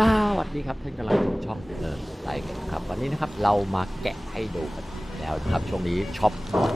สวัสดีครับท่านกำลังชมช่องเลิศไลค์กันครับ วันนี้นะครับเรามาแกะให้ดูกันแล้วนะครับช่วงนี้ช็อปบ่อย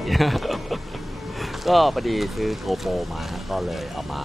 ก็พอดีซื้อโกโปมาก็เลยเอามา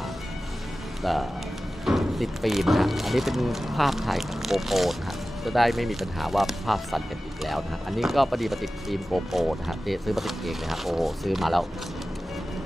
ติดฟิล์มนะอันนี้เป็นภาพถ่ายกับโกโปรนะฮะจะได้ไม่มีปัญหาว่าภาพสั่นกันอีกแล้วนะฮะอันนี้ก็พอดีมาติดฟิล์มโกโปรนะฮะซื้อมาติดเองเลยฮะโอ้โหซื้อมาแล้ว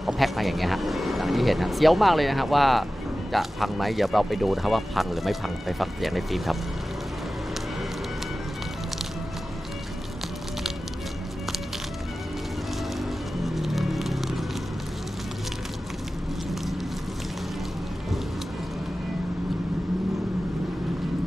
เขาแพ็คมาอย่างเงี้ยฮะอย่างที่เห็นนะเสียวมากเลยนะครับว่า จะพังไหมเดี๋ยวเราไปดูนะครับว่าพังหรือไม่พังไปฟังเสียงในฟิล์มครับ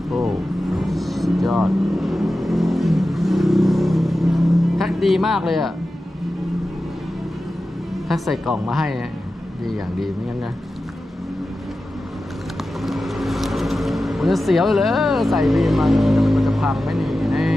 โอ้ยอดแพ็คดีมากเลยอะแพ็คใส่กล่องมาให้ดีอย่างดีไม่งั้นนะ มันจะเสียวเลยใส่บีมมันมันจะพังไหมนี่แน่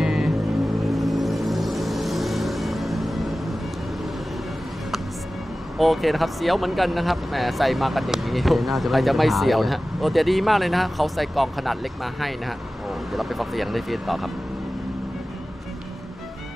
โอเคนะครับเสียวเหมือนกันนะครับแหมใส่มากันอย่างนี้น่าจะใคไม่รจะไม่มีปัญหาเสียวนะฮะโอ้แต่ดีมากเลยนะฮะเขาใส่กล่องขนาดเล็กมาให้นะฮะโอ้เดี๋ยวเราไปฟังเสียงในฟีดต่อครับ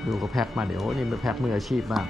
ดูก็แพ็คมาเดี๋ยวนี่เป็นแพ็คมืออาชีพมาก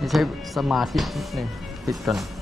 นี่ใช้สมาธินิดนึงปิดก่อนเดี๋ยว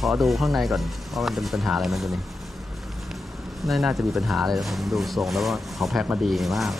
ขอดูข้างในก่อนว่ามันเป็นปัญหาอะไรมันตัวนี้ไม่น่าจะมีปัญหาอะไรผมดูทรงแล้วว่าเขาแพ็คมาดีมาก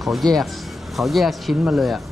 เขาแยกเขาแยกชิ้นมาเลยอะ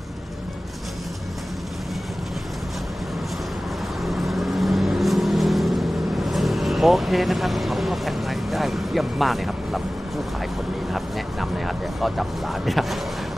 โอเคนะครับเขาก็แพ็คมาได้เยี่ยมมากเลยครับสำหรับผู้ขายคนนี้นะครับ แนะนำเลยครับเดี๋ยวก็จำร้านไม่ได้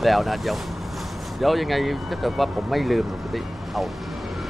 แล้วนะเดี๋ยว เดี๋ยวยังไงถ้าเกิดว่าผมไม่ลืมผมจะได้เอา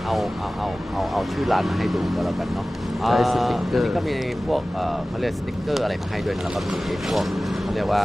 เอาเอาเอาเอาเอาชื่อร้านมาให้ดูก็แล้วกันเนาะใช้สติ๊กเกอร์ นี่ก็มีพวกเอ่อเขาเรียกสติ๊กเกอร์อะไรมาให้ด้วยนะแล้วก็มีพวกเขาเรียกว่า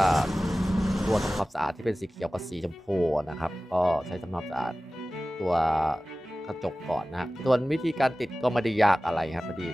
ตัวทำความสะอาดที่เป็นสีเขียวกับสีชมพูนะครับ ก็ใช้ทำความสะอาดตัวกระจกก่อนนะฮะส่วนวิธีการติดก็ไม่ได้ยากอะไรครับพอดี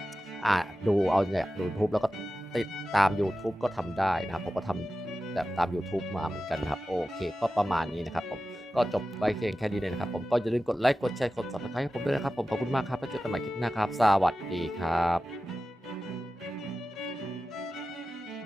อ่าดูเอาเนี่ยดู YouTube แล้วก็ติดตาม YouTube ก็ทำได้นะครับผมก็ทำ แบบตาม YouTube มาเหมือนกันครับ โอเค ก็ประมาณนี้นะครับผมก็จบไว้เพียงแค่นี้เลยนะครับผมก็อย่าลืมกดไลค์กดแชร์กด subscribe ให้ผมด้วยนะครับผมขอบคุณมากครับแล้วเจอกันใหม่คลิปหน้าครับสวัสดีครับ